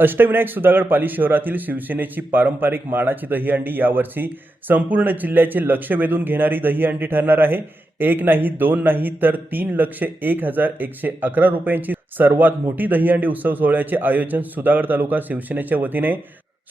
अष्टविनायक सुधागड पाली शहरातील शिवसेनेची पारंपरिक मानाची दहीहंडी यावर्षी संपूर्ण जिल्ह्याचे लक्ष वेधून घेणारी दहीहंडी ठरणार आहे. एक नाही दोन नाही तर तीन लक्ष एक हजार एकशे अकरा रुपयांची सर्वात मोठी दहीहंडी उत्सव सोहळ्याचे आयोजन सुधागड तालुका शिवसेनेच्या वतीने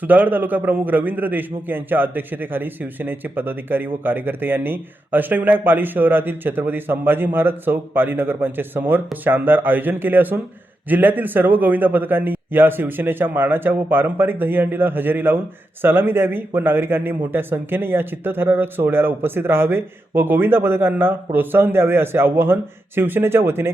सुधागड तालुका प्रमुख रवींद्र देशमुख यांच्या अध्यक्षतेखाली शिवसेनेचे पदाधिकारी व कार्यकर्ते यांनी अष्टविनायक पाली शहरातील छत्रपती संभाजी महाराज चौक पाली नगरपंचायत समोर शानदार आयोजन केले असून जिल्ह्यातील सर्व गोविंदा पथकांनी या शिवसेनेच्या मानाच्या व पारंपरिक दहीहंडीला हजेरी लावून सलामी द्यावी व नागरिकांनी मोठ्या संख्येने या चित्तथरारक सोहळ्याला उपस्थित राहावे व गोविंदा पथकांना प्रोत्साहन द्यावे असे आवाहन शिवसेनेच्या वतीने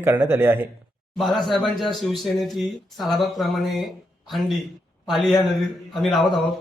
करण्यात आले आहे. बाळासाहेबांच्या शिवसेनेची सालाबागप्रमाणे हंडी पाली या नदीत आम्ही लावत आहोत.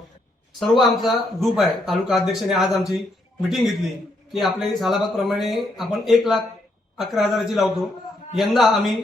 सर्व आमचा ग्रुप आहे. तालुका अध्यक्षाने आज आमची मिटिंग घेतली की आपले सालाबागप्रमाणे आपण एक लाख अकरा हजाराची लावतो. यंदा आम्ही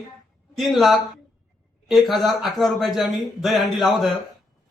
तीन लाख एक हजार अकरा रुपयाची आम्ही दहीहंडी लावत आहोत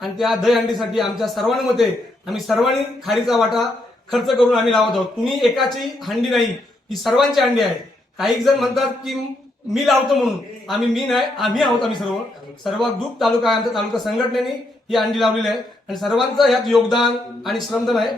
आणि त्या दहीहंडीसाठी आमच्या सर्वांमध्ये आम्ही सर्वांनी खारीचा वाटा खर्च करून आम्ही लावत आहोत. कुणी एकाची हंडी नाही ही सर्वांची हंडी आहे. काही जण म्हणतात की मी लावतो म्हणून. आम्ही मी नाही आम्ही आहोत आम्ही सर्व. सर्व ग्रुप तालुका आहे आमच्या तालुका संघटनेने ही अंडी लावलेली आहे. आणि सर्वांचं ह्यात योगदान आणि श्रमदान आहे.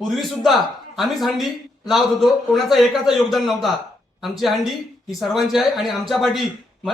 पूर्वी सुद्धा आम्हीच हंडी लावत होतो. कोणाचा एकाचा योगदान नव्हता. आमची हंडी ही सर्वांची आहे. आणि आमच्या पाठी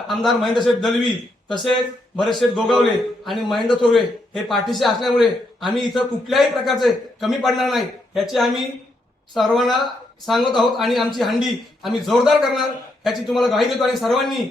आमदार महेंद्र शेठ दलवी तसेच भरत गोगावले आणि महेंद्र थोरवे हे पाठीशी असल्यामुळे आम्ही इथं कुठल्याही प्रकारचे कमी पडणार नाही याची आम्ही सर्वांना सांगत आहोत आणि आमची हंडी आम्ही जोरदार करणार याची तुम्हाला ग्वाही देतो आणि सर्वांनी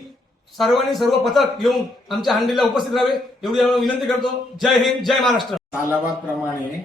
सर्वांनी सर्व पथक घेऊन आमच्या हंडीला उपस्थित राहावे एवढी आम्ही विनंती करतो. जय हिंद जय महाराष्ट्र. तालाबाद प्रमाणे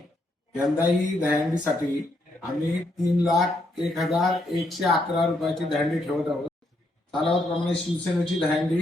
यंदाही दहंडीसाठी आम्ही तीन लाख एक हजार एकशे अकरा रुपयाची दहंडी ठेवत आहोत. तालावाप्रमाणे शिवसेनेची दहीहंडी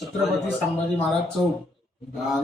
छत्रपती संभाजी महाराज चौक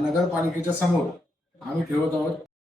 नगरपालिकेच्या समोर आम्ही ठेवत आहोत.